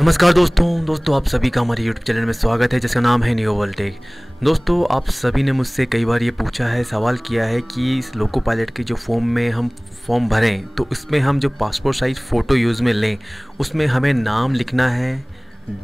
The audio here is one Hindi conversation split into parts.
नमस्कार दोस्तों दोस्तों आप सभी का हमारे YouTube चैनल में स्वागत है, जिसका नाम है न्यू वर्ल्टेक दोस्तों, आप सभी ने मुझसे कई बार ये पूछा है, सवाल किया है कि इस लोको पायलट के जो फॉर्म में हम फॉर्म भरें तो उसमें हम जो पासपोर्ट साइज़ फ़ोटो यूज़ में लें, उसमें हमें नाम लिखना है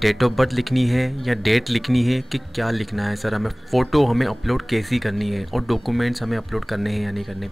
डेट ऑफ़ बर्थ लिखनी है, या डेट लिखनी है, कि क्या लिखना है, सर? हमें फ़ोटो हमें अपलोड कैसी करनी है, और डॉक्यूमेंट्स हमें अपलोड करने हैं या नहीं करने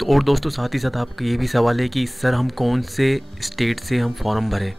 तो और दोस्तों, साथ ही साथ आपका ये भी सवाल है कि, सर, हम कौन से स्टेट से हम फॉर्म भरें?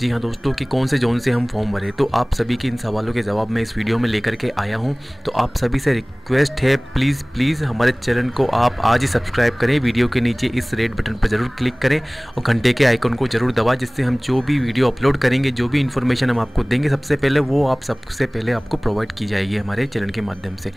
जी हाँ दोस्तों, कि कौन से जोन से हम फॉर्म भरें? तो आप सभी के इन सवालों के जवाब मैं इस वीडियो में लेकर के आया हूँ। तो आप सभी से रिक्वेस्ट है प्लीज़ प्लीज़ हमारे चैनल को आप आज ही सब्सक्राइब करें। वीडियो के नीचे इस रेड बटन पर ज़रूर क्लिक करें और घंटे के आइकन को ज़रूर दबाएँ जिससे हम जो भी वीडियो अपलोड करेंगे, जो भी इन्फॉर्मेशन हम आपको देंगे, सबसे पहले वो आप सबसे पहले आपको प्रोवाइड की जाएगी हमारे चैनल के माध्यम से।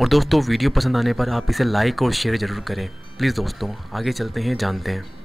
और दोस्तों वीडियो पसंद आने पर आप इसे लाइक और शेयर ज़रूर करें। प्लीज़ दोस्तों, आगे चलते हैं, जानते हैं।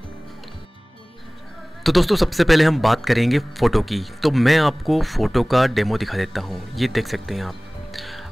तो दोस्तों, सबसे पहले हम बात करेंगे फ़ोटो की। तो मैं आपको फ़ोटो का डेमो दिखा देता हूँ। ये देख सकते हैं आप।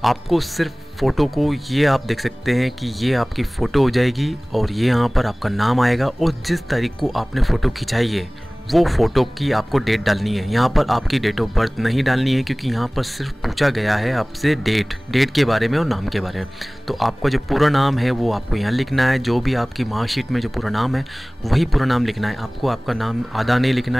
आपको सिर्फ़ फ़ोटो को ये आप देख सकते हैं कि ये आपकी फ़ोटो हो जाएगी और ये यहाँ पर आपका नाम आएगा और जिस तारीख को आपने फ़ोटो खिंचाई है वो फ़ोटो की आपको डेट डालनी है। यहाँ पर आपकी डेट ऑफ़ बर्थ नहीं डालनी है क्योंकि यहाँ पर सिर्फ़ पूछा गया है आपसे डेट डेट के बारे में और नाम के बारे में। तो आपका जो पूरा नाम है वो आपको यहाँ लिखना है। जो भी आपकी मार्कशीट में जो पूरा नाम है, वही पूरा नाम लिखना है। आपको आपका नाम आधा नहीं लिखना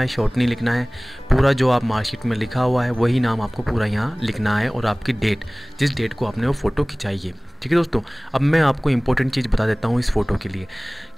है शॉर्ट नहीं लिखना है। पूरा जो आप मार्कशीट में लिखा हुआ है, वही नाम आपको पूरा यहाँ लिखना है और आपकी डेट जिस डेट को आपने वो फ़ोटो खिंचाई है। ठीक है दोस्तों, अब मैं आपको इंपॉर्टेंट चीज़ बता देता हूँ इस फ़ोटो के लिए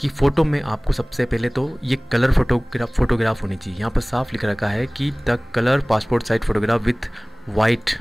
कि फ़ोटो में आपको सबसे पहले तो ये कलर फोटोग्राफ फोटोग्राफ होनी चाहिए। यहाँ पर साफ़ लिख रखा है कि the colour passport size photograph with white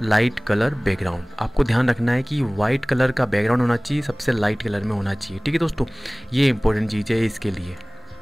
light colour background आपको ध्यान रखना है कि वाइट कलर का बैकग्राउंड होना चाहिए, सबसे लाइट कलर में होना चाहिए। ठीक है दोस्तों, ये इंपॉर्टेंट चीज़ है इसके लिए।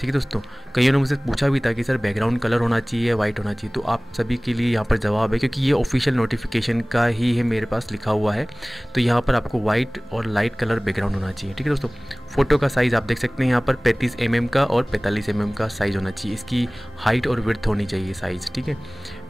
ठीक है दोस्तों, कईयों ने मुझसे पूछा भी था कि सर बैकग्राउंड कलर होना चाहिए या वाइट होना चाहिए तो आप सभी के लिए यहाँ पर जवाब है क्योंकि ये ऑफिशियल नोटिफिकेशन का ही है मेरे पास लिखा हुआ है। तो यहाँ पर आपको वाइट और लाइट कलर बैकग्राउंड होना चाहिए, ठीक है दोस्तों? फ़ोटो का साइज़ आप देख सकते हैं, यहाँ पर पैंतीस एम mm का और पैंतालीस एम mm का साइज़ होना चाहिए। इसकी हाइट और विर्थ होनी चाहिए साइज़ ठीक है?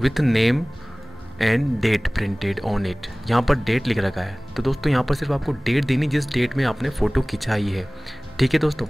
With name and date printed on it यहाँ पर डेट लिख रखा है। तो दोस्तों, यहाँ पर सिर्फ़ आपको डेट देनी, जिस डेट में आपने फ़ोटो खिंचाई है। ठीक है दोस्तों?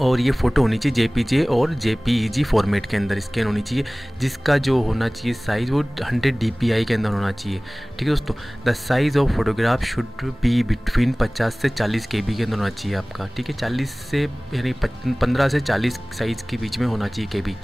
और ये फ़ोटो होनी चाहिए जेपीजे और जेपीईजी फॉर्मेट के अंदर स्कैन होनी चाहिए, जिसका जो होना चाहिए साइज़ वो 100 डीपीआई के अंदर होना चाहिए। ठीक है दोस्तों? The size of photograph should be between 50 से 40 के के अंदर होना चाहिए आपका। ठीक है? 40 से यानी 15 से 40 साइज़ के बीच में होना चाहिए के be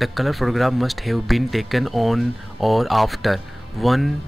the colour photograph must have been taken on और आफ्टर वन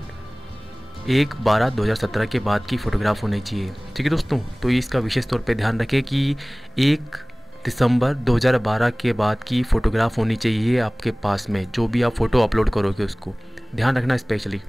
एक, बारह, दो हज़ार सत्रह के बाद की फ़ोटोग्राफ होनी चाहिए। ठीक है दोस्तों? तो इसका विशेष तौर पे ध्यान रखें कि एक दिसंबर 2012 के बाद की फ़ोटोग्राफ होनी चाहिए आपके पास में, जो भी आप फ़ोटो अपलोड करोगे उसको। ध्यान रखना स्पेशली।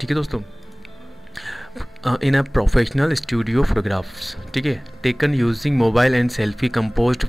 ठीक है दोस्तों? In a professional studio photographs. ठीक है? Taken using mobile and selfie compose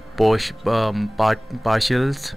partials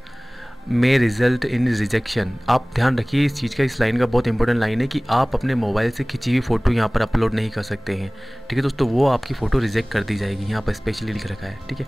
may result in rejection आप ध्यान रखिए, इस चीज़ का, इस लाइन का बहुत इंपॉर्टेंट लाइन है कि आप अपने मोबाइल से खिंची हुई फ़ोटो यहाँ पर अपलोड नहीं कर सकते हैं। ठीक है दोस्तों, वो आपकी फ़ोटो रिजेक्ट कर दी जाएगी, यहाँ पर स्पेशली लिख रखा है। ठीक है?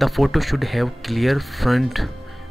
The photo should have clear front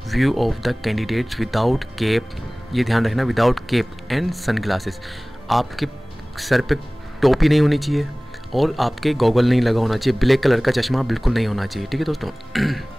view of the candidates without cap ये ध्यान रखना without cap and sun glasses आपके सर पे टोपी नहीं होनी चाहिए और आपके गॉगल नहीं लगा होना चाहिए। ब्लैक कलर का चश्मा बिल्कुल नहीं होना चाहिए। ठीक है दोस्तों?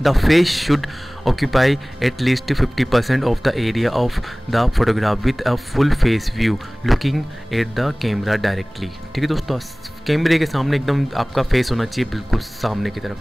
the face should occupy at least 50% of the area of the photograph with a full face view, looking at the camera directly. ठीक है दोस्तों कैमरे के सामने एकदम आपका फेस होना चाहिए, बिल्कुल सामने की तरफ़।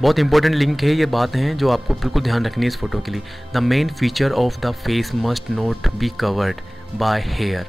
बहुत इंपॉर्टेंट लिंक है, ये बात है जो आपको बिल्कुल ध्यान रखनी है इस फ़ोटो के लिए। The main feature of the face must not be covered by hair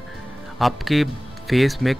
आपके फेस में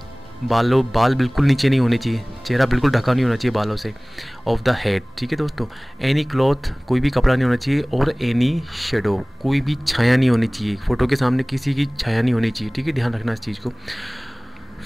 बालों, बाल बिल्कुल नीचे नहीं होने चाहिए। चेहरा बिल्कुल ढका नहीं होना चाहिए बालों से। ऑफ़ द हेड ठीक है दोस्तों? एनी क्लॉथ कोई भी कपड़ा नहीं होना चाहिए और एनी शेडो कोई भी छाया नहीं होनी चाहिए। फ़ोटो के सामने किसी की छाया नहीं होनी चाहिए, ठीक है? ध्यान रखना इस चीज़ को।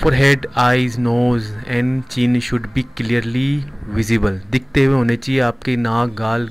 Forehead eyes nose and chin should be clearly visible दिखते हुए होने चाहिए आपके नाक, गाल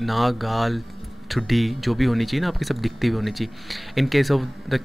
नाक, गाल, ठुड्डी, जो भी होनी चाहिए ना, आपके सब दिखते हुए होने चाहिए। In case of the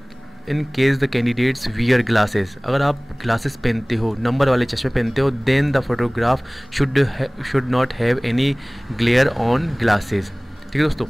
in case the candidates wear glasses अगर आप ग्लासेस पहनते हो नंबर वाले चश्मे पहनते हो then the photograph should should not have any glare on glasses ठीक है दोस्तों?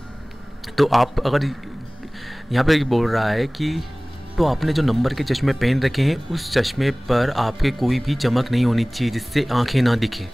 तो आप अगर यहाँ पर बोल रहा है कि तो आपने जो नंबर के चश्मे पहन रखे हैं, उस चश्मे पर आपके कोई भी चमक नहीं होनी चाहिए जिससे आँखें ना दिखें।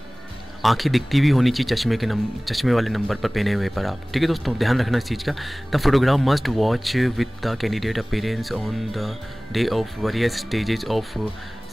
आँखें दिखती भी होनी चाहिए चश्मे के नम, चश्मे वाले नंबर पर पहने हुए पर आप, ठीक है दोस्तों? ध्यान रखना इस चीज़ का। The photograph must watch with the candidate appearance on the day of various stages of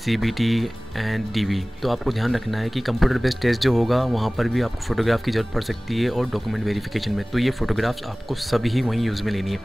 C B T and D V तो आपको ध्यान रखना है कि कंप्यूटर बेस्ड टेस्ट जो होगा, वहाँ पर भी आपको फ़ोटोग्राफ की ज़रूरत पड़ सकती है और डॉक्यूमेंट वेरिफिकेशन में। तो ये फ़ोटोग्राफ्स आपको सभी ही वहीं यूज़ में लेनी है।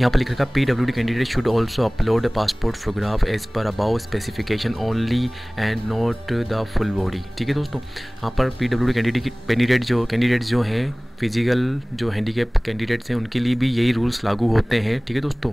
यहाँ पर लिख रखा P W D candidate should also upload passport photograph as per above specification only and not the full body ठीक है दोस्तों, यहाँ पर P W D candidate candidate जो कैंडिडेट जो हैं फ़िज़िकल जो हैंडीकेप कैंडिडेट्स हैं, उनके लिए भी यही रूल्स लागू होते हैं। ठीक है दोस्तों?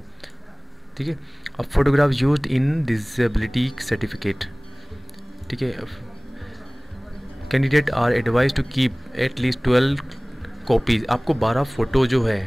ठीक है? अब photograph use in disability certificate ठीक है candidate are advise to keep at least twelve copies आपको बारह फ़ोटो जो है,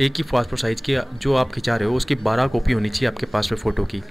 एक ही पासपोर्ट साइज़ के जो आप खिंचा रहे हो, उसकी बारह कॉपी होनी चाहिए आपके पास में फ़ोटो की।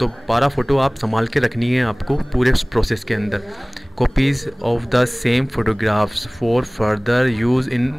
तो बारह फ़ोटो आप संभाल के रखनी है आपको पूरे प्रोसेस के अंदर। Copies of the same photographs for further use in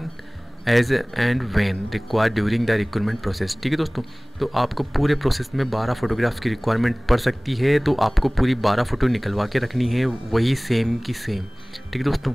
as and when require during the requirement process ठीक है दोस्तों? तो आपको पूरे प्रोसेस में 12 फोटोग्राफ्स की रिक्वायरमेंट पड़ सकती है तो आपको पूरी 12 फ़ोटो निकलवा के रखनी है, वही सेम की सेम ठीक है दोस्तों?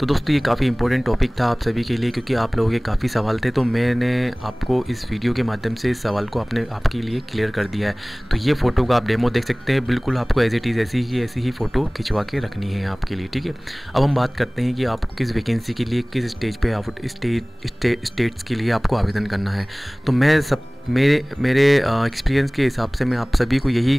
तो दोस्तों, ये काफ़ी इंपॉर्टेंट टॉपिक था आप सभी के लिए क्योंकि आप लोगों के काफ़ी सवाल थे तो मैंने आपको इस वीडियो के माध्यम से इस सवाल को अपने, आपके लिए क्लियर कर दिया है। तो ये फ़ोटो का आप डेमो देख सकते हैं। बिल्कुल आपको एज इट इज़ ऐसी ही ऐसी ही फ़ोटो खिंचवा के रखनी है आपके लिए, ठीक है? अब हम बात करते हैं कि आपको किस वैकेंसी के लिए, किस स्टेज पर स्टेट स्टेट्स के लिए आपको आवेदन करना है। तो मैं सब, मेरे मेरे एक्सपीरियंस के हिसाब से मैं आप सभी को यही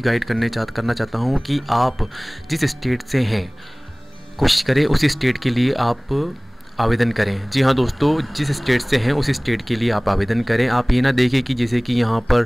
गाइड करने चाह, करना चाहता हूँ कि आप जिस स्टेट से हैं कोशिश करें, उसी स्टेट के लिए आप आवेदन करें। जी हाँ दोस्तों, जिस स्टेट से हैं, उस स्टेट के लिए आप आवेदन करें। आप ये ना देखें कि जैसे कि यहाँ पर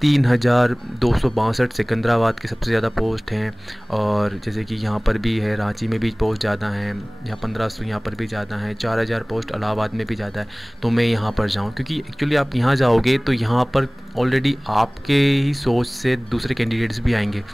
तीन हज़ार दो सौ बासठ सिकंदराबाद के सबसे ज़्यादा पोस्ट हैं और जैसे कि यहाँ पर भी है, रांची में भी पोस्ट ज़्यादा हैं, यहाँ पंद्रह सौ यहाँ पर भी ज़्यादा हैं, चार हज़ार पोस्ट इलाहाबाद में भी ज़्यादा है। तो मैं यहाँ पर जाऊँ, क्योंकि एक्चुअली आप यहाँ जाओगे तो यहाँ पर ऑलरेडी आपके ही सोच से दूसरे कैंडिडेट्स भी आएँगे।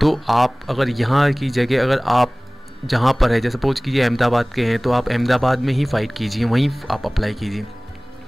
तो आप अगर यहाँ की जगह, अगर आप जहाँ पर है, जैसे सपोज़ कीजिए अहमदाबाद के हैं तो आप अहमदाबाद में ही फ़ाइट कीजिए, वहीं आप अप्लाई कीजिए।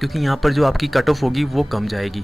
क्योंकि यहाँ पर जो आपकी कट ऑफ़ होगी, वो कम जाएगी।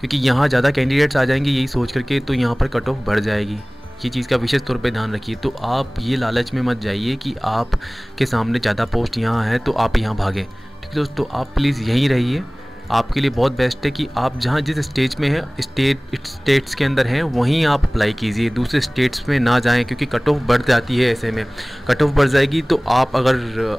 क्योंकि यहाँ ज़्यादा कैंडिडेट्स आ जाएँगे, यही सोच करके तो यहाँ पर कट ऑफ़ बढ़ जाएगी। ये चीज़ का विशेष तौर पे ध्यान रखिए। तो आप ये लालच में मत जाइए कि आप के सामने ज़्यादा पोस्ट यहाँ है तो आप यहाँ भागें। ठीक है दोस्तों, आप प्लीज़ यहीं रहिए। आपके लिए बहुत बेस्ट है कि आप जहाँ जिस स्टेज में हैं स्टेट स्टेट्स के अंदर हैं, वहीं आप अप्लाई कीजिए। दूसरे स्टेट्स में ना जाएँ, क्योंकि कट ऑफ़ बढ़ जाती है ऐसे में। कट ऑफ़ बढ़ जाएगी तो आप अगर,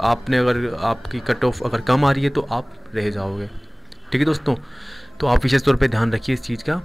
आपने अगर, आपकी कट ऑफ़ अगर कम आ रही है तो आप रह जाओगे। ठीक है दोस्तों? तो आप विशेष तौर पर ध्यान रखिए इस चीज़ का।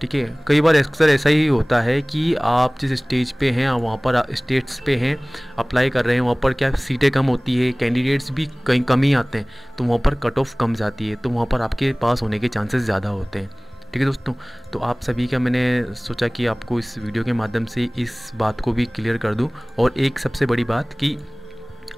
ठीक है? कई बार अक्सर ऐसा ही होता है कि आप जिस स्टेज पे हैं वहाँ पर, स्टेट्स पे हैं, अप्लाई कर रहे हैं, वहाँ पर क्या सीटें कम होती है, कैंडिडेट्स भी कहीं कम ही आते हैं तो वहाँ पर कट ऑफ़ कम जाती है तो वहाँ पर आपके पास होने के चांसेस ज़्यादा होते हैं। ठीक है दोस्तों? तो आप सभी का मैंने सोचा कि आपको इस वीडियो के माध्यम से इस बात को भी क्लियर कर दूँ, और एक सबसे बड़ी बात कि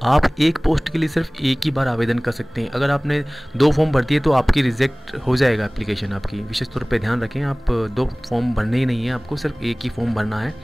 आप एक पोस्ट के लिए सिर्फ़ एक ही बार आवेदन कर सकते हैं। अगर आपने दो फॉर्म भर दिए तो आपकी रिजेक्ट हो जाएगा एप्लीकेशन आपकी। विशेष तौर पे ध्यान रखें आप दो फॉर्म भरने ही नहीं है आपको सिर्फ़ एक ही फॉर्म भरना है।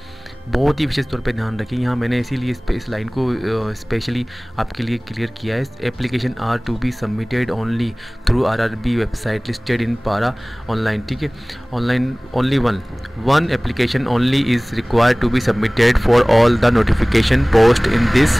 बहुत ही विशेष तौर पे ध्यान रखें यहाँ मैंने इसीलिए इस, इस लाइन को स्पेशली आपके लिए क्लियर किया है। Application are to be submitted only through R R B website listed in para online ठीक है? Online only one one application only is required to be submitted for all the notification post in this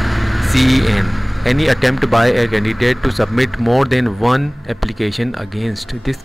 CEN. Any attempt by a candidate to submit more than one application against. This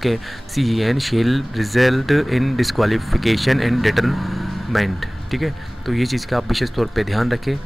CEN shall result in disqualification and deterrent. ठीक है? तो ये चीज़ का आप विशेष तौर पे ध्यान रखें।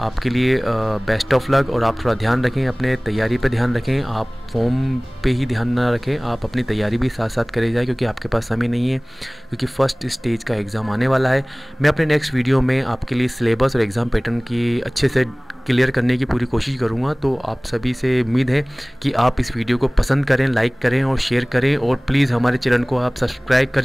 आपके लिए बेस्ट ऑफ़ लक और आप थोड़ा ध्यान रखें, अपने तैयारी पे ध्यान रखें। आप फॉर्म पे ही ध्यान ना रखें। आप अपनी तैयारी भी साथ साथ करे जाए क्योंकि आपके पास समय नहीं है, क्योंकि फ़र्स्ट स्टेज का एग्ज़ाम आने वाला है। मैं अपने नेक्स्ट वीडियो में आपके लिए सिलेबस और एग्ज़ाम पैटर्न की अच्छे से क्लियर करने की पूरी कोशिश करूँगा। तो आप सभी से उम्मीद है कि आप इस वीडियो को पसंद करें लाइक करें और शेयर करें और प्लीज़ हमारे चैनल को आप सब्सक्राइब कर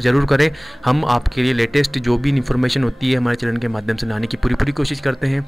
ज़रूर करें। हम आपके लिए लेटेस्ट जो भी इन्फॉर्मेशन होती है हमारे चैनल के माध्यम से लाने की पूरी पूरी कोशिश करते हैं।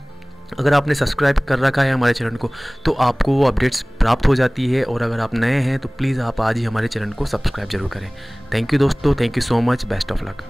अगर आपने सब्सक्राइब कर रखा है हमारे चैनल को तो आपको वो अपडेट्स प्राप्त हो जाती है और अगर आप नए हैं तो प्लीज़ आप आज ही हमारे चैनल को सब्सक्राइब ज़रूर करें। थैंक यू दोस्तों thank you so much best of luck